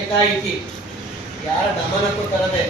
ಏಕಾಏಕಿ, ಯಾರ ಗಮನಕ್ಕೂ ತರದೆ,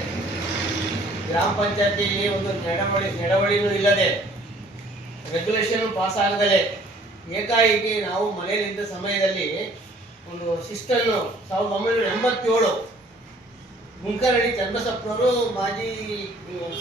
ಗ್ರಾಮ ಪಂಚಾಯತಿಯಲ್ಲಿ ಒಂದು ನಡವಳಿ ನಡವಳಿನೂ ಇಲ್ಲದೆ ರೆಗ್ಯುಲೇಷನ್ ಪಾಸ್ ಆಗದಲೆ ಏಕಾಏಕಿ ನಾವು ಮನೆಯಲ್ಲಿದ್ದ ಸಮಯದಲ್ಲಿ ಒಂದು ಸಿಸ್ಟನ್ನು ಸಾವಿರದ ಒಂಬೈನೂರ ಎಂಬತ್ತೇಳು ಗುಂಕರಳ್ಳಿ ಚನ್ನಬಸಪ್ಪನವರು ಮಾಜಿ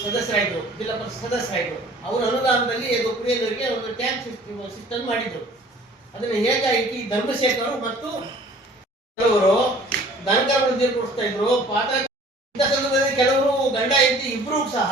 ಸದಸ್ಯರಾಯಿದ್ರು ಜಿಲ್ಲಾ ಪರಿಷತ್ ಅವರ ಅನುದಾನದಲ್ಲಿ ಕುಡಿಯೋದವರಿಗೆ ಒಂದು ಟ್ಯಾಂಕ್ ಸಿಸ್ಟಮ್ ಮಾಡಿದ್ರು. ಅದನ್ನು ಹೇಗಾಗಿ ಧರ್ಮಶೇಖರ್ ಮತ್ತು ಕೆಲವರು ದನಕರುಗಳು ನೀರು ಕೊಡಿಸ್ತಾ ಇದ್ರು ಪಾತ್ರ ಇಂಥ ಸಂದರ್ಭದಲ್ಲಿ ಕೆಲವರು ಗಂಡ, ಹೆಂಡತಿ ಇಬ್ರು ಸಹ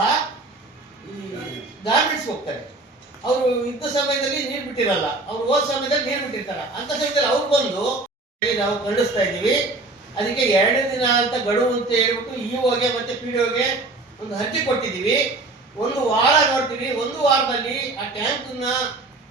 ಈ ಗಾರ್ಮೆಂಟ್ಸ್ ಹೋಗ್ತಾರೆ. ಅವರು ಇದ್ದ ಸಮಯದಲ್ಲಿ ನೀರು ಬಿಟ್ಟಿರಲ್ಲ, ಅವ್ರು ಹೋದ ಸಮಯದಲ್ಲಿ ನೀರು ಬಿಟ್ಟಿರ್ತಾರೆ. ಅಂತ ಸಮಯದಲ್ಲಿ ಅವ್ರು ಬಂದು ನಾವು ಖಂಡಿಸ್ತಾ ಇದ್ದೀವಿ. ಅದಕ್ಕೆ ಎರಡನೇ ದಿನ ಅಂತ ಗಡುವು ಅಂತ ಹೇಳ್ಬಿಟ್ಟು ಇಒಗೆ ಮತ್ತೆ ಪಿ ಡಿಒಗೆ ಒಂದು ಅರ್ಜಿ ಕೊಟ್ಟಿದ್ದೀವಿ. ಒಂದು ವಾರ ನೋಡ್ತೀವಿ. ಒಂದು ವಾರದಲ್ಲಿ ಆ ಟ್ಯಾಂಕನ್ನ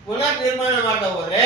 ಪುನರ್ ನಿರ್ಮಾಣ ಮಾಡ್ತಾ ಹೋದ್ರೆ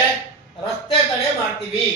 ರಸ್ತೆ ತಡೆ ಮಾಡ್ತೀವಿ.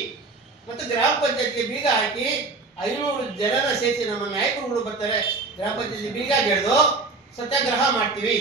ಮತ್ತು ಗ್ರಾಮ ಪಂಚಾಯತ್ಗೆ ಬೀಗ ಹಾಕಿ ಐನೂರು ಜನರ ಸೇರಿಸಿ ನಮ್ಮ ನಾಯಕರುಗಳು ಬರ್ತಾರೆ. ಗ್ರಾಮ ಪಂಚಾಯತಿ ಬೀಗ ಗೆಳೆದು ಸತ್ಯಾಗ್ರಹ ಮಾಡ್ತೀವಿ.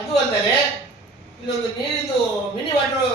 ಅದು ಅಲ್ಲದೆ ಇಲ್ಲೊಂದು ನೀರಿಂದು ಮಿನಿ ವಾಟರ್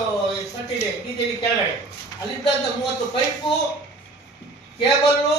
ಸಟ್ ಇದೆ ಬಿಜೆಪಿ ಕೆಳಗಡೆ. ಅಲ್ಲಿದ್ದಂಥ ಮೂವತ್ತು ಪೈಪು, ಕೇಬಲ್ಲು,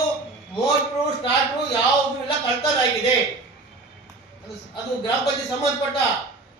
ಮೋಟ್ರು ಸ್ಟಾರ್ಟ್ರು ಯಾವುದು ಇಲ್ಲ ಕಳ್ತನಾಗಿದೆ ಅದು ಅದು ಗ್ರಾಮ ಪಂಚಾಯತ್ ಸಂಬಂಧಪಟ್ಟ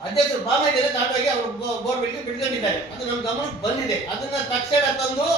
ಅಧ್ಯಕ್ಷರು ಬಾಮೈದಲ್ಲಿ ತಾಟಾಗಿ ಅವರು ಬೋರ್ವೆಲ್ಗೆ ಬಿಟ್ಕೊಂಡಿದ್ದಾರೆ. ಅದು ನಮ್ಮ ಗಮನಕ್ಕೆ ಬಂದಿದೆ. ಅದನ್ನ ತಕ್ಷಣ ತಂದು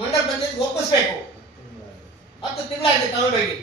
ಮಂಡಲ ಬಂದ ಒಪ್ಪಿಸ್ಬೇಕು. ಹತ್ತು ತಿಂಗಳಾಗಿದೆ ತಗೊಂಡೋಗಿ.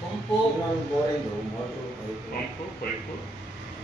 ಪಂಪು.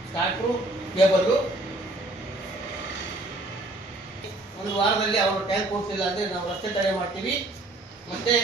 Starter cable. ಒಂದು ವಾರದಲ್ಲಿ ಅವರು ಟ್ಯಾಂಕ್ ಕೊಡ್ತಿಲ್ಲ ಅಂದ್ರೆ ನಾವು ರಸ್ತೆ ತಡೆ ಮಾಡ್ತೀವಿ. ಮತ್ತೆ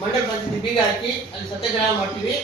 ಮಂಡಲ ಪಂಚಾಯತಿ ಬೀಗ ಹಾಕಿ ಅಲ್ಲಿ ಸತ್ಯಾಗ್ರಹ ಮಾಡ್ತೀವಿ.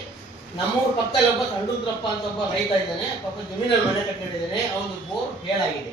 ನಮ್ಮೂರ ಪಕ್ಕದಲ್ಲಿ ಒಬ್ಬ ಸಂಡೂದ್ರಪ್ಪ ಅಂತ ಒಬ್ಬ ರೈತ ಇದ್ದಾನೆ. ಪಾಪ ಜಮೀನಲ್ಲಿ ಮನೆ ಕಟ್ಟಿದ್ದಾನೆ ಅವನು ಬೋರ್ ಫೇಲ್ ಆಗಿದೆ.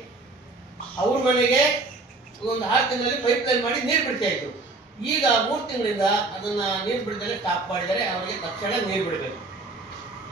ಅವ್ರ ಮನೆಗೆ ಒಂದು ಆರು ತಿಂಗಳಲ್ಲಿ ಪೈಪ್ ಲೈನ್ ಮಾಡಿ ನೀರು ಬಿಡ್ತಾ ಇದ್ರು. ಈಗ ಮೂರು ತಿಂಗಳಿಂದ ಅದನ್ನ ನೀರು ಬಿಡದಲ್ಲೇ ಸ್ಟಾಪ್ ಮಾಡಿದರೆ ಅವರಿಗೆ ತಕ್ಷಣ ನೀರು ಬಿಡಬೇಕು.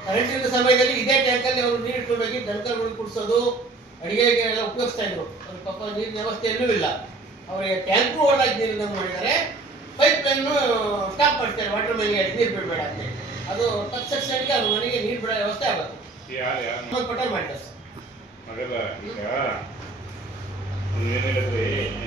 ಕರೆಂಟ್ ಇದ್ದ ಸಮಯದಲ್ಲಿ ಇದೇ ಟ್ಯಾಂಕಲ್ಲಿ ಅವರು ನೀರು ಇಟ್ಕೊಂಡೋಗಿ ದನಕರುಗಳು ಕುಡಿಸೋದು, ಅಡಿಗೆಗೆ ಎಲ್ಲ ಉಪಯೋಗಿಸ್ತಾ ಇದ್ರು. ಅವ್ರ ಪಾಪ ನೀರಿನ ವ್ಯವಸ್ಥೆ ಎಲ್ಲೂ ಇಲ್ಲ. ಅವರಿಗೆ ಟ್ಯಾಂಕು ಓಡಾಗಿ ನೀರಿನ ಮಾಡಿದರೆ ಪೈಪ್ ಲೈನ್ ಸ್ಟಾಪ್ ಮಾಡ್ತಾರೆ ವಾಟರ್ ಮನೆಗೆ ನೀರು ಬಿಡಬೇಡ ಅಂತ ಅದು ತಕ್ಷಣ ಅದು ಮನೆಗೆ ನೀರು ಬಿಡೋ ವ್ಯವಸ್ಥೆ ಆಗುತ್ತೆ ಸರ್ ಮಗದ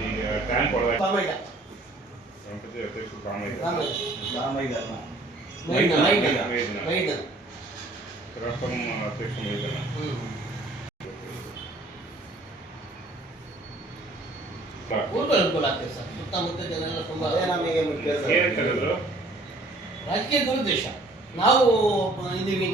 ಈಗ ಟ್ಯಾಂಕ್ ಒಳಗೆ. ಪಾಮೈದ ಗಣಪತಿ ಅಧ್ಯಕ್ಷರು ಕಾಮಿದೆ ಪಾಮೈದ ರಾಮೈದಲ್ಲ ಮೈದ ಮೈದ ಮೈದ. ಮೈದ ಗ್ರಾಪಂ ಅಧ್ಯಕ್ಷ ಮೈದಾನ ಹ್ಮ್. ಊರಿಗೂ ಅನುಕೂಲ ಆಗ್ತದೆ ಸರ್. ಸುತ್ತಮುತ್ತ ಜನ ತುಂಬ ನಮಗೆ ರಾಜಕೀಯ ದುರುದ್ದೇಶ. ನಾವು ಇದೀವಿ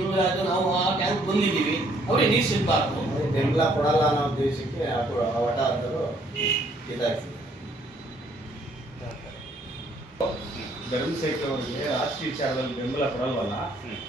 ನಾವು ಆ ಟ್ಯಾಂಕ್ ಬಂದಿದ್ದೀವಿ ಅವ್ರಿಗೆ ನೀರು ಸಿಗಬಾರ್ದು. ಬೆಂಬಲ ಕೊಡಲ್ಲ ಅನ್ನೋ ಉದ್ದೇಶಕ್ಕೆ ಆ ವಟಾರದರು ಇದಾಗ್ತದೆ. ಧರ್ಮಶೇಖರ್ ಅವರಿಗೆ ರಾಜಕೀಯ ವಿಚಾರದಲ್ಲಿ ಬೆಂಬಲ ಕೊಡಲ್ವಲ್ಲ.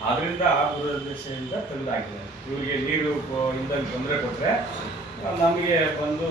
ಆದ್ರಿಂದ ಆ ದುರುದ್ದೇಶದಿಂದ ತೆಗೆದಾಗಿದೆ. ಇವರಿಗೆ ನೀರು ಇಂದ ತೊಂದರೆ ಕೊಟ್ಟರೆ ನಮಗೆ ಬಂದು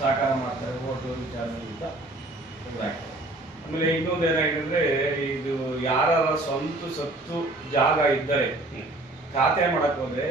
ಸಹಕಾರ ಮಾಡ್ತಾರೆ ಓಟು ವಿಚಾರದಲ್ಲಿ ಅಂತ ತೆಗೆದಾಕಿದ್ದಾರೆ ಆಮೇಲೆ ಇನ್ನೊಂದು ಏನಾಗಿದೆ ಇದು ಯಾರ ಸ್ವಂತ ಸತ್ತು ಜಾಗ ಇದ್ದರೆ. ಖಾತೆ ಮಾಡಕ್ ಹೋದ್ರೆ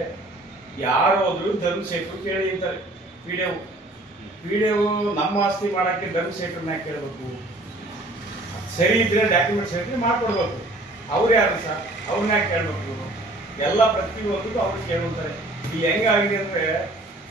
ಯಾರೋದ್ರು ಧರ್ಮ ಕೇಳಿ ಡಿ ಪಿಡಿಒ ಪಿಡಿಒ ನಮ್ಮ ಆಸ್ತಿ ಮಾಡಕ್ಕೆ ಧರ್ಮಶೇಖರ್ನ ಕೇಳಬೇಕು. ಸರಿ ಇದ್ರೆ ಡಾಕ್ಯುಮೆಂಟ್ಸ್ ಹೇಳಿದ್ರೆ ಮಾಡ್ಕೊಡ್ಬೇಕು. ಅವ್ರು ಯಾರು ಸರ್? ಅವ್ರನ್ನ ಕೇಳ್ಬೇಕು? ಎಲ್ಲ ಪ್ರತಿಯೊಂದಕ್ಕೂ ಅವ್ರು ಕೇಳುತ್ತಾರೆ ಇಲ್ಲಿ ಹೆಂಗಾಗಿದೆ ಅಂದ್ರೆ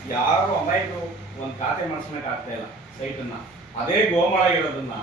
ಯಾರು ಅಮಾಯಕರು ಒಂದು ಖಾತೆ ಮಾಡಿಸ್ಬೇಕಾಗ್ತಾ ಆಗ್ತಾ ಇಲ್ಲ ಸೈಟನ್ನ. ಅದೇ ಗೋಮಾಳ ಇರೋದನ್ನ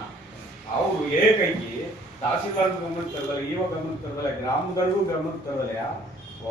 ಅವರು ಏಕೈಕಿ, ತಹಸೀಲ್ದಾರ್ ಗಮನಕ್ಕೆ ತರದಲ್ಲ ಇವ ಗಮನಕ್ಕೆ ತರದಲ್ಲ ಗ್ರಾಮದವ್ರಿಗೂ ಗಮನಕ್ಕೆ ತರದಲ್ಲ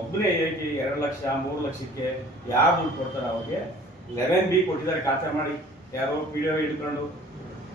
ಒಬ್ಬನೇ ಏಕೆ ಎರಡು ಲಕ್ಷ, ಮೂರು ಲಕ್ಷಕ್ಕೆ ಯಾರು ದುಡ್ಡು ಕೊಡ್ತಾರೆ ಅವ್ರಿಗೆ? ಲೆವೆನ್ ಬಿ ಕೊಟ್ಟಿದ್ದಾರೆ ಖಾತೆ ಮಾಡಿ. ಯಾರೋ ಪಿ ಡಿ ಒ ಹಿಡ್ಕೊಂಡು.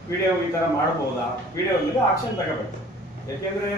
ಪಿ ಡಿ ಒ ಈ ಥರ ಮಾಡ್ಬೋದಾ? ಪಿ ಡಿ ಒ ಮೇಲೆ ಆಕ್ಷನ್ ತಗೋಬೇಕು. ಯಾಕೆಂದ್ರೆ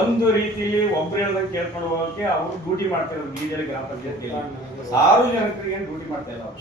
ಒಂದು ರೀತಿಲಿ ಒಬ್ರು ಹೇಳ್ದಂಗೆ ಕೇಳ್ಕೊಂಡು ಹೋಗೋಕೆ ಅವರು ಡ್ಯೂಟಿ ಮಾಡ್ತಿರೋದು ಬೀಜಲ್ಲಿ ಗ್ರಾಮ ಪಂಚಾಯತಿಯಲ್ಲಿ ಸಾರ್ವಜನಿಕರಿಗೆ ಡ್ಯೂಟಿ ಮಾಡ್ತಾ ಇಲ್ಲ ಅವರು.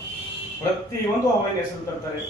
ಪ್ರತಿಯೊಂದು ಅವನ ಹೆಸರು ತರ್ತಾರೆ.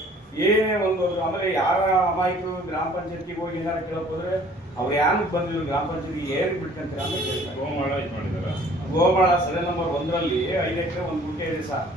ಏನೇ ಒಂದು ಆಮೇಲೆ ಯಾರ ಅಮಾಯಕರು ಗ್ರಾಮ ಪಂಚಾಯತಿಗೆ ಹೋಗಿ ಏನಾರು ಕೇಳಕ್ ಹೋದ್ರೆ ಅವ್ರು ಯಾರು ಬಂದಿದ್ರು ಗ್ರಾಮ ಪಂಚಾಯತಿ ಏನ್ ಬಿಟ್ಕಂತೀರ ಅಂತ ಕೇಳ್ತಾರೆ. ಗೋಮಾಳ ಇದು ಮಾಡಿದಾರ? ಗೋಮಾಳ ಸರ್ವೆ ನಂಬರ್ ಒಂದರಲ್ಲಿ ಐದು ಎಕರೆ ಒಂದು ಗುಂಟೆ ಇದೆ ಸರ್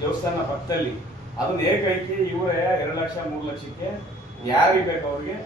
ದೇವಸ್ಥಾನ ಪಕ್ಕದಲ್ಲಿ. ಅದನ್ನ ಏಕೈಕಿ ಇವರೇ ಎರಡು ಲಕ್ಷ ಮೂರು ಲಕ್ಷಕ್ಕೆ ಯಾರಿಗೆ ಬೇಕು ಅವ್ರಿಗೆ?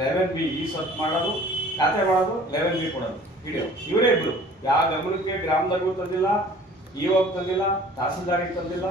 ಲೆವೆನ್ ಬಿ ಈ ಸತ್ ಮಾಡೋದು ಖಾತೆ ಮಾಡೋದು ಲೆವೆನ್ ಬಿ ಕೊಡೋದು. ಇಡೀ ಇವರೇ ಇಬ್ರು. ಯಾವ ಗಮನಕ್ಕೆ ಗ್ರಾಮದಾಗೂ ತಂದಿಲ್ಲ ಇವಾಗ ತಂದಿಲ್ಲ ತಹಸೀಲ್ದಾರಿಗೆ ತಂದಿಲ್ಲ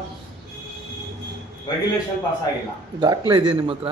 ರೆಗ್ಯುಲೇಷನ್ ಪಾಸ್ ಆಗಿಲ್ಲ. ದಾಖಲೆ ಇದೆಯಾ ನಿಮ್ಮ ಹತ್ರ?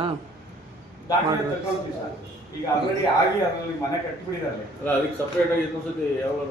ದಾಖಲೆ ತಗೊಳ್ತೀವಿ ಸರ್. ಈಗ ಆಲ್ರೆಡಿ ಆಗಿ ಅದರಲ್ಲಿ ಮನೆ ಕಟ್ಟಿಬಿಟ್ಟಿದ್ದಾರೆ ಅಲ್ಲ ಅದಕ್ಕೆ ಸಪ್ರೇಟ್ ಆಗಿ ಇನ್ನೊಂದ್ಸತಿ ಯಾವಾಗ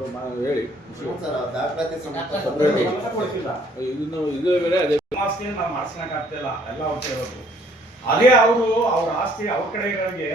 ಹೇಳಿ. ಹ್ಞೂ ಸರ್ ದಾಖಲಾತಿ ಸಮೇತ ಕೊಡ್ತಿಲ್ಲ ಇದನ್ನು ಇದೇ ಬೇರೆ ಅದೇ ಆಸ್ತಿ ನಾವು ಮಾಡ್ಸಕ್ ಆಗ್ತಿಲ್ಲ ಎಲ್ಲ ಅವ್ರ ಇರೋದು ಅದೇ ಅವರು ಅವ್ರ ಆಸ್ತಿ ಅವ್ರ ಕಡೆ ಇರೋಂಗೆ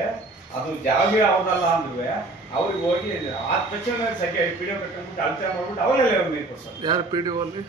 ಅದು ಜಾಗ ಅವ್ರದಲ್ಲ ಅಂದ್ರೆ ಅವ್ರಿಗೆ ಹೋಗಿ ಆ ತಕ್ಷಣ ಸಖ್ಯ ಪಿ ಡಿ ಕಟ್ಕೊಂಡ್ಬಿಟ್ಟು ಅಳತೆ ಮಾಡ್ಬಿಟ್ಟು ಅವರೇ ನೀರು ಕೊಡ್ಸೋದು. ಯಾರು ಪಿ ಡಿ ಅಲ್ಲಿ?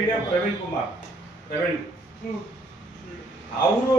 ಡಿ ಪ್ರವೀಣ್ ಕುಮಾರ್ ಪ್ರವೀಣ್. ಅವರು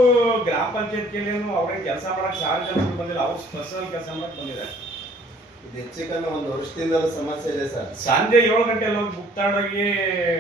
ಗ್ರಾಮ ಪಂಚಾಯತ್ಗೆಲ್ಲೇನು ಅವ್ರಿಗೆ ಕೆಲಸ ಮಾಡಕ್ ಸಾವಿರ ಜನ ಬಂದಿಲ್ಲ. ಅವ್ರು ಸ್ಪೆಷಲ್ ಕೆಲಸ ಮಾಡಕ್ ಬಂದಿದ್ದಾರೆ. ಇದು ಹೆಚ್ಚು ಕಮ್ಮಿ ಒಂದು ವರ್ಷದಿಂದಲೂ ಸಮಸ್ಯೆ ಇದೆ ಸರ್. ಸಂಜೆ ಏಳು ಗಂಟೆ ಹೋಗಿ ಬುಕ್ ತಗೊಂಡೋಗಿ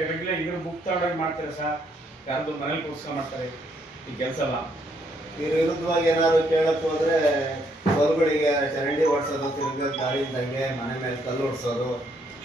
ರೆಗ್ಯುಲರ್ ಇದ್ರ ಬುಕ್ ತಗೊಂಡೋಗಿ ಮಾಡ್ತಾರೆ ಸರ್? ಯಾರ್ದು ಮನೇಲಿ ಕೂರ್ಸ್ಕೊಂಡ್ ಮಾಡ್ತಾರೆ. ಈ ಕೆಲಸ ಎಲ್ಲ. ಇವ್ರ ವಿರುದ್ಧವಾಗಿ ಏನಾದ್ರು ಕೇಳಕ್ ಹೋದ್ರೆ ಹೊರಗಳಿಗೆ ಚರಂಡಿ ಓಡಿಸೋದು ತಿರ್ಗ ಗಾಡಿ ಇದ್ದಂಗೆ ಮನೆ ಮೇಲೆ ಕಲ್ಲು ಓಡಿಸೋದು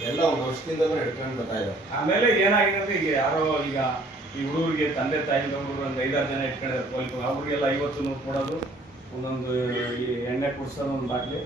ಎಲ್ಲ ಒಂದು ವರ್ಷದಿಂದಲೂ ನಡ್ಕೊಂಡು ಬರ್ತಾ ಇದೆ ಆಮೇಲೆ ಏನಾಗಿದೆ ಅಂದ್ರೆ ಈಗ ಯಾರೋ ಈಗ ಈ ಹುಡುಗರಿಗೆ ತಂದೆ ತಾಯಿ ಹುಡುಗರು ಒಂದು ಐದಾರು ಜನ ಇಟ್ಕೊಂಡಿದ್ದಾರೆ ಪೊಲೀಸ್ ಅವ್ರಿಗೆಲ್ಲ ಐವತ್ತು ನೂರು ಕೊಡೋದು ಒಂದೊಂದು ಈ ಎಣ್ಣೆ ಕುಡಿಸೋದು ಒಂದು ಬಾಟ್ಲಿ.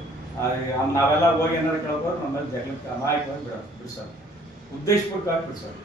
ನಾವೆಲ್ಲ ಹೋಗಿ ಏನಾರು ಕೇಳ್ಬೋದು ನಮ್ಮಲ್ಲಿ ಜಗಳಕ್ಕೆ ಅಮಾಯಕವಾಗಿ ಬಿಡೋದು ಬಿಡಿಸೋದು. ಉದ್ದೇಶಪೂರ್ವಕವಾಗಿ ಬಿಡಿಸೋದು.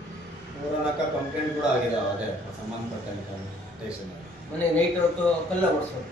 ಮೂರನಕ್ಕ ಕಂಪ್ಲೇಂಟ್ ಕೂಡ ಆಗಿದೆ ಅದೇ ಸಂಬಂಧಪಟ್ಟಂತ ಸ್ಟೇಷನ್ ಮನೆ ನೈಟ್ ಹೊತ್ತು ಕಲ್ಲ ಓಡಿಸೋದು.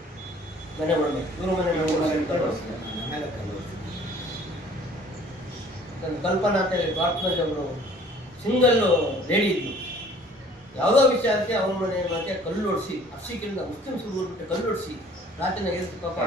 ಮನೆ ಮನೆ ಇವರು ಮನೆ. ನನ್ನ ಕಲ್ಪನಾ ಅಂತೇಳಿ ಅವರು ಒಬ್ಬರು ಸಿಂಗಲ್ ಲೇಡಿ ಇದ್ಲು ಯಾವುದೋ ವಿಚಾರಕ್ಕೆ ಅವ್ರ ಮನೆ ಮತ್ತೆ ಕಲ್ಲು ಹೊಡಿಸಿ ಅರ್ಸಿಕಿಂದ ಮುಸ್ಲಿಮ್ಸ್ ಕಲ್ಲು ಹೊಡಿಸಿ ರಾತ್ರಿನ ಎಷ್ಟು ಪಾಪ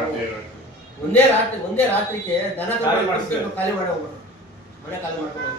ಒಂದೇ ರಾತ್ರಿ ಒಂದೇ ರಾತ್ರಿಗೆ ದನ ಖಾಲಿ ತಗೊಂಡು ಖಾಲಿ ಮಾಡಿ ಹೋಗ್ಬಿಟ್ರು. ಮನೆ ಖಾಲಿ ಮಾಡ್ಕೊಂಡು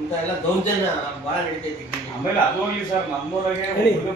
ಇಂಥ ಎಲ್ಲ ದೌರ್ಜನ್ಯ ಬಹಳ ನಡೀತೈತಿ. ಆಮೇಲೆ ಅದು ಹೋಗ್ಲಿ ಸರ್ ನಮ್ಮೂರಾಗೆ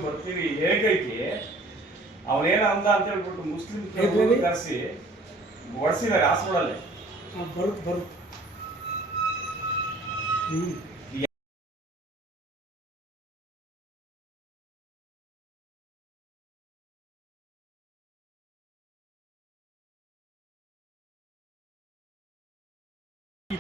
ಬರ್ತೀವಿ. ಹೇಗೈತಿ? ಅವನೇನ ಅಂದ ಅಂತ ಹೇಳ್ಬಿಟ್ಟು ಮುಸ್ಲಿಂ ಕರೆಸಿ. ಹೊಡ್ಸಿದ್ದಾರೆ ಹಾಸ್ಪಿಟಲ್ ಬರುತ್ತೆ ಬರುತ್ತೆ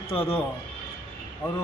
ಇತ್ತು ಅದು. ಅವರು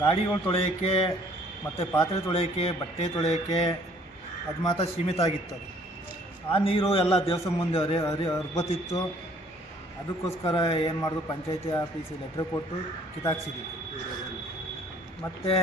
ಗಾಡಿಗಳು ತೊಳೆಯೋಕ್ಕೆ ಮತ್ತು ಪಾತ್ರೆ ತೊಳೆಯೋಕ್ಕೆ, ಬಟ್ಟೆ ತೊಳೆಯೋಕ್ಕೆ ಅದು ಮಾತ್ರ ಸೀಮಿತ ಆಗಿತ್ತು ಅದು. ಆ ನೀರು ಎಲ್ಲ ದೇವಸ್ಥಾನ ಮುಂದೆ ಹರಿ ಹರಿ, ಹರ್ಬತ್ತಿತ್ತು. ಅದಕ್ಕೋಸ್ಕರ ಏನು ಮಾಡಿದ್ರು ಪಂಚಾಯತಿ ಆಫೀಸಿಗೆ ಲೆಟ್ರ್ ಕೊಟ್ಟು ಕಿತಾಕ್ಸಿದ್ದೀವಿ ಮತ್ತು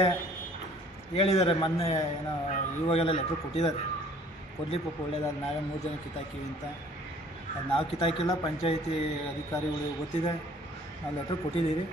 ಹೇಳಿದ್ದಾರೆ, ಮೊನ್ನೆ ಏನೋ ಇವಾಗೆಲ್ಲ ಲೆಟ್ರ್ ಕೊಟ್ಟಿದ್ದಾರೆ. ಕೊಡಲಿ ಪಾಪ ಒಳ್ಳೇದಾಗಿ ನಾವೇ ಮೂರು ಜನ ಕಿತಾಕಿವಿ ಅಂತ. ನಾವು ಕಿತಾಕಿಲ್ಲ ಪಂಚಾಯತಿ ಅಧಿಕಾರಿಗಳಿಗೆ ಗೊತ್ತಿದೆ. ನಾವು ಲೆಟ್ರ್ ಕೊಟ್ಟಿದ್ದೀರಿ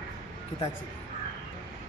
ಕಿತ್ತಾಕ್ಸಿ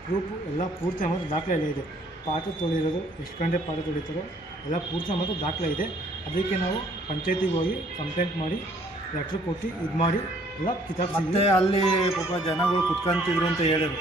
ಪ್ರೂಫ್ ಎಲ್ಲ ಪೂರ್ತಿ ಅಮೌಂಟ್ ದಾಖಲೆ ಇದೆ. ಪಾಠ ತೊಳಿರೋದು ಎಷ್ಟು ಗಂಟೆ ಪಾಠ ತೊಳಿತಾರೋ ಎಲ್ಲ ಪೂರ್ತಿ ಅಮೌಂಟ್ ದಾಖಲೆ ಇದೆ. ಅದಕ್ಕೆ ನಾವು ಪಂಚಾಯತಿಗೆ ಹೋಗಿ ಕಂಪ್ಲೇಂಟ್ ಮಾಡಿ ಲೆಟ್ರ್ ಕೊಟ್ಟು ಇದು ಮಾಡಿ ಎಲ್ಲ ಮತ್ತೆ ಅಲ್ಲಿ ಪಾಪ ಜನಗಳು ಕುತ್ಕೊಂತಿದ್ರು ಅಂತ ಹೇಳಿದ್ರು.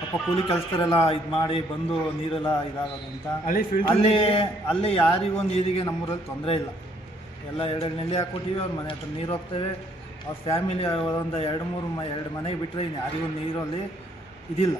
ಪಾಪ ಕೂಲಿ ಕೆಲಸದರೆಲ್ಲ ಇದು ಮಾಡಿ ಬಂದು ನೀರೆಲ್ಲ ಇದಾಗೋದು ಅಂತ. ಅಲ್ಲಿ ಫೀಲ್ಡ್ ಅಲ್ಲಿ ಅಲ್ಲಿ ಯಾರಿಗೂ ನೀರಿಗೆ ನಮ್ಮೂರಲ್ಲಿ ತೊಂದರೆ ಇಲ್ಲ. ಎಲ್ಲ ಎರಡೆರಡು ನೆಲ್ಲಿ ಹಾಕ್ಕೊಟ್ಟಿವಿ ಅವ್ರ ಮನೆ ಹತ್ರ ನೀರು ಹೋಗ್ತೇವೆ. ಅವ್ರ ಫ್ಯಾಮಿಲಿ ಒಂದು ಎರಡು ಮೂರು ಮ ಎರಡು ಮನೆಗೆ ಬಿಟ್ಟರೆ ಇನ್ನು ಯಾರಿಗೂ ನೀರಲ್ಲಿ ಇದಿಲ್ಲ.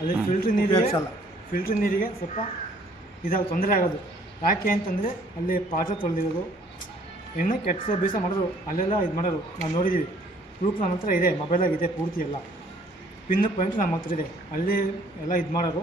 ಅಲ್ಲಿ ಫಿಲ್ಟ್ರ್ ನೀರು ಉಪಯೋಗಿಸಲ್ಲ. ಫಿಲ್ಟ್ರ್ ನೀರಿಗೆ ಸ್ವಲ್ಪ ಇದಾಗ ತೊಂದರೆ ಆಗೋದು. ಯಾಕೆ ಅಂತಂದರೆ ಅಲ್ಲಿ ಪಾತ್ರ ತೊಳೆದಿರೋದು ಎಣ್ಣೆ ಕೆಟ್ಟ ಬೀಸ ಮಾಡೋದು ಅಲ್ಲೆಲ್ಲ ಇದು ಮಾಡೋದು ನಾವು ನೋಡಿದ್ದೀವಿ ಪ್ರೂಫ್ ನಮ್ಮ ಹತ್ರ ಇದೆ ಮೊಬೈಲಾಗ ಇದೆ ಪೂರ್ತಿ ಎಲ್ಲ. ಪಿನ್ ಪಾಯಿಂಟ್ ನಮ್ಮ ಹತ್ರ ಇದೆ. ಅಲ್ಲಿ ಎಲ್ಲ ಇದು ಮಾಡೋರು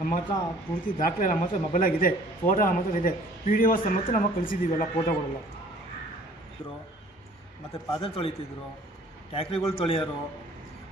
ನಮ್ಮ ಹತ್ರ ಪೂರ್ತಿ ದಾಖಲೆ ನಮ್ಮ ಹತ್ರ ಮೊಬೈಲಾಗಿದೆ ಫೋಟೋ ನಮ್ಮ ಹತ್ರ ಇದೆ. ಪಿ ಡಿ ಓಸ್ ನಮ್ಮ ಹತ್ರ ನಮಗೆ ಕಳಿಸಿದ್ದೀವಿ ಎಲ್ಲ ಫೋಟೋಗಳೆಲ್ಲ ಮತ್ತು ಪಾತ್ರೆ ತೊಳಿತಿದ್ರು ಟ್ಯಾಕ್ರಿಗಳು ತೊಳೆಯೋರು.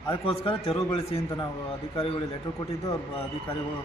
ಅದಕ್ಕೋಸ್ಕರ ತೆರವುಗೊಳಿಸಿ ಅಂತ ನಾವು ಅಧಿಕಾರಿಗಳಿಗೆ ಲೆಟ್ರ್ ಕೊಟ್ಟಿದ್ದು ಅವ್ರ ಅಧಿಕಾರಿಗಳು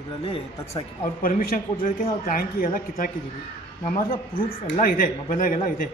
ಇದರಲ್ಲಿ ತಗ್ಸಾಕಿ ಅವ್ರು ಪರ್ಮಿಷನ್ ಕೊಟ್ಟಿರೋದಕ್ಕೆ ನಾವು ಟ್ಯಾಂಕಿ ಎಲ್ಲ ಕಿತ್ತಾಕಿದ್ದೀವಿ. ನಮ್ಮ ಹತ್ರ ಪ್ರೂಫ್ ಎಲ್ಲ ಇದೆ ಮೊಬೈಲಾಗೆಲ್ಲ ಇದೆ.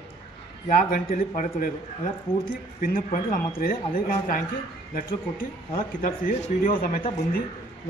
ಯಾವ ಗಂಟೆಯಲ್ಲಿ ಪಾತ್ರೆ ತೊಳೆಯೋದು ಎಲ್ಲ ಪೂರ್ತಿ ಪಿನ್ ಪಾಯಿಂಟ್ ನಮ್ಮ ಹತ್ರ ಇದೆ. ಅದಕ್ಕೆ ನಾವು ಟ್ಯಾಂಕಿ ಲೆಟ್ರ್ ಕೊಟ್ಟು ಎಲ್ಲ ಕಿತ್ತಾಕ್ಸಿದ್ದೀವಿ. ಪಿ ಡಿ ಒ ಸಮೇತ ಬಂದು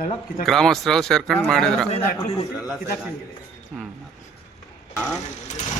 ಎಲ್ಲ ಕಿತ್ತಾಕ್ ಗ್ರಾಮಸ್ಥರೆಲ್ಲ ಸೇರ್ಕೊಂಡು ಮಾಡಿದ್ರ. ಹ್ಞೂ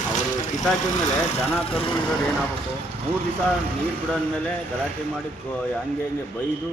ಅವರು ಕಿತ್ತಾಕಿದ ಮೇಲೆ ದನ ಕರ್ಕೊಂಡಿರೋರು ಏನಾಗಬೇಕು ಮೂರು ದಿವಸ ನೀರು ಬಿಡೋದ್ಮೇಲೆ ಗಲಾಟೆ ಮಾಡಿ ಕೊ- ಹಂಗೆ ಹಂಗೆ ಬೈದು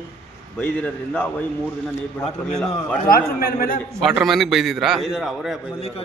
ಬೈದಿರೋದ್ರಿಂದ ಅವೈ ಮೂರು ದಿನ ನೀರು ಬಿಡೋಕೆ ಬರಲಿಲ್ಲ. ವಾಟರ್ ಮ್ಯಾನ್ ಮೇಲೆ ವಾಟರ್ ಮ್ಯಾನಿಗೆ ಬೈದಿದ್ರಾ? ಬೈದಾರೆ ಅವರೇ ಬೈದಿದ್ರು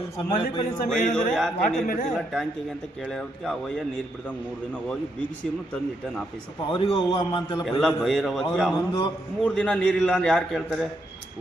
ಯಾಕೆ ನೀರು ಮೇಲೆ ಬಿಟ್ಟಿಲ್ಲ ಟ್ಯಾಂಕಿಗೆ ಅಂತ ಕೇಳಿರೋದಕ್ಕೆ ಅವಯ್ಯ ನೀರು ಬಿಡ್ದಂಗೆ ಮೂರು ದಿನ ಹೋಗಿ ಬಿಗಿಸಿರ್ನು ತಂದು ಇಟ್ಟಾನ ಆಫೀಸ್ ಅವರಿಗೂ ಅಂತೆಲ್ಲ ಎಲ್ಲ ಬೈರವತ್ತಿ ಒಂದು ಮೂರು ದಿನ ನೀರಿಲ್ಲ ಅಂದ್ರೆ ಯಾರು ಕೇಳ್ತಾರೆ?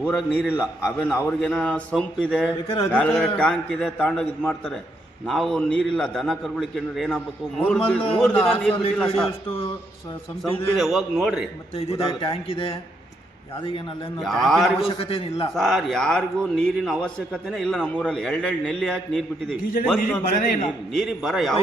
ಊರಾಗ ನೀರಿಲ್ಲ. ಅವೇನು ಅವ್ರಿಗೇನ ಸಂಪ್ ಇದೆ ಟ್ಯಾಂಕ್ ಇದೆ ತಗೊಂಡೋಗಿ ಇದು ಮಾಡ್ತಾರೆ. ನಾವು ನೀರಿಲ್ಲ ದನ ಕರುಗಳಿಗೆ ಏನಾಗಬೇಕು? ಮೂರು ಮೂರು ದಿನ ನೀರು ಸಂಪ್ ಇದೆ ಹೋಗಿ ನೋಡ್ರಿ. ಮತ್ತೆ ಇದಿದೆ ಟ್ಯಾಂಕ್ ಇದೆ. ಅವಶ್ಯಕತೆ ಇಲ್ಲ. ಸರ್ ಯಾರಿಗೂ ನೀರಿನ ಅವಶ್ಯಕತೆನೇ ಇಲ್ಲ ನಮ್ಮೂರಲ್ಲಿ ಎರಡೆರಡು ನೆಲ್ಲಿ ಹಾಕಿ ನೀರು ಬಿಟ್ಟಿದ್ದೀವಿ ನೀರಿಗೆ. ನೀರು- ಬರ ಯಾವ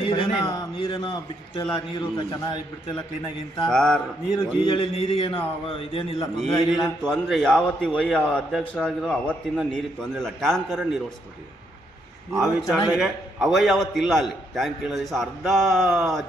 ನೀರೇನೋ ನೀರೇನೋ ಬಿಡ್ತಿಲ್ಲ ನೀರು ಚೆನ್ನಾಗಿ ಬಿಡ್ತಿಲ್ಲ ಕ್ಲೀನ್ ಅಂತ. ನೀರು ಒಂದು- ಗೀಜಳಿ ನೀರಿಗೇನೋ ಇದೇನಿಲ್ಲ ತೊಂದ್ರೆ ನೀರಿನ ತೊಂದರೆ ಯಾವತ್ತಿ ವೈ ಅಧ್ಯಕ್ಷರಾಗಿರೋ ಅವತ್ತಿಂದ ನೀರಿಗೆ ತೊಂದರೆ ಇಲ್ಲ. ಟ್ಯಾಂಕರ್ ನೀರು ಓಡಿಸ್ಬಿಟ್ಟಿದೆ ಆ ನೀರು ವಿಚಾರದಾಗೆ ಅವೈ ಯಾವತ್ತಿಲ್ಲ ಅಲ್ಲಿ. ಟ್ಯಾಂಕ್ ಇಲ್ಲ ದಿವಸ ಅರ್ಧ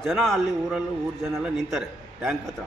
ಜನ ಅಲ್ಲಿ ಊರಲ್ಲೂ ಊರು ಜನ ಎಲ್ಲ ನಿಂತಾರೆ. ಟ್ಯಾಂಕ್ ಹತ್ರ.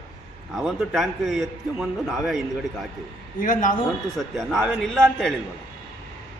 ನಾವಂತೂ ಟ್ಯಾಂಕ್ ಎತ್ಕೊಂಬಂದು ನಾವೇ ಹಿಂದ್ಗಡೆ ಹಾಕಿವಿ ಈಗ ನಾನು ಅಂತೂ ಸತ್ಯ. ನಾವೇನಿಲ್ಲ ಅಂತ ಹೇಳಿಲ್ವಲ್ಲ.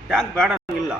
ಟ್ಯಾಂಕ್ ಬೇಡ ಇಲ್ಲ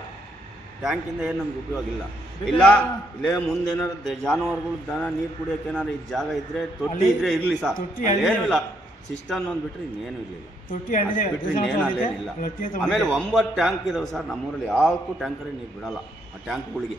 ಟ್ಯಾಂಕಿಂದ ಏನು ನಮ್ಗೆ ಉಪಯೋಗ ಇಲ್ಲ. ಇಲ್ಲ ಇಲ್ಲೇ ಮುಂದೆ ಏನಾದ್ರು ಜಾನುವಾರುಗಳು ದನ ನೀರು ಕುಡಿಯೋಕೆ ಏನಾದ್ರು ಈ ಜಾಗ ಇದ್ರೆ ತೊಟ್ಟಿ ಇದ್ರೆ ಇರಲಿ ಸರ್ ಏನಿಲ್ಲ ಏನು ಇಲ್ಲ ಸಿಸ್ಟಮ್ ಅಂದ್ಬಿಟ್ರೆ ಇನ್ನೇನು ಇರಲಿಲ್ಲ. ಆಮೇಲೆ ಒಂಬತ್ತು ಟ್ಯಾಂಕ್ ಇದಾವೆ ಸರ್ ನಮ್ಮೂರಲ್ಲಿ. ಯಾವಕ್ಕೂ ಟ್ಯಾಂಕರೇ ನೀರು ಬಿಡಲ್ಲ. ಆ ಟ್ಯಾಂಕ್ಗಳಿಗೆ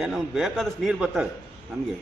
ಏನು ಬೇಕಾದಷ್ಟು ನೀರು ಬರ್ತವೆ ನಮಗೆ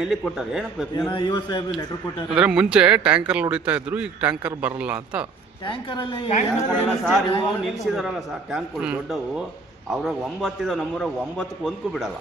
ನೆಲ್ಲಿ ಕೊಟ್ಟಾರೆ ಏನಕ್ಕೆ ಬೇಕು ಏನೋ ಸಾಹೇಬ್ ಲೆಟರ್ ಕೊಟ್ಟಾರೆ. ಅಂದ್ರೆ ಮುಂಚೆ ಟ್ಯಾಂಕರ್ ಹೊಡಿತಾ ಇದ್ರು ಈಗ ಟ್ಯಾಂಕರ್ ಬರಲ್ಲ ಅಂತ. ಟ್ಯಾಂಕರ್ ಅಲ್ಲಿ ಟ್ಯಾಂಕ್ಗಳನ್ನ ಸರ್ ಇವು ನಿಲ್ಸಿದಾರಲ್ಲ ಸರ್. ಟ್ಯಾಂಕ್ಗಳು ದೊಡ್ಡವು. ಅವ್ರಾಗ ಒಂಬತ್ತಿದಾವೆ ನಮ್ಮೂರಾಗ ಒಂಬತ್ತಕ್ಕೆ ಒಂದಕ್ಕೂ ಬಿಡಲ್ಲ.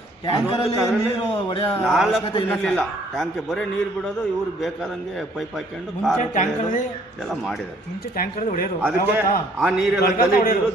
ನಾಲ್ಕು ಇಲ್ಲ ಟ್ಯಾಂಕ್ಗೆ ಬರೀ ನೀರು ಬಿಡೋದು ಇವ್ರಿಗೆ ಬೇಕಾದಂಗೆ ಪೈಪ್ ಹಾಕೊಂಡು ಎಲ್ಲ ಮಾಡಿದ್ದಾರೆ. ಅದಕ್ಕೆ ಆ ನೀರೆಲ್ಲ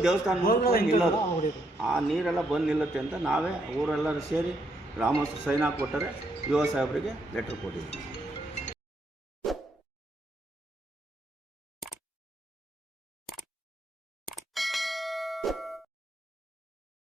ದೇವಸ್ಥಾನ ನಿಲ್ಲೋದು. ಆ ನೀರೆಲ್ಲ ಬಂದ್ ನಿಲ್ಲುತ್ತೆ ಅಂತ ನಾವೇ ಊರೆಲ್ಲರೂ ಸೇರಿ ಗ್ರಾಮಸ್ಥರು ಸೈನ್ ಹಾಕ್ಕೊಟ್ಟರೆ ಯುವ ಸಾಹೇಬರಿಗೆ ಲೆಟರ್ ಕೊಟ್ಟಿದ್ವಿ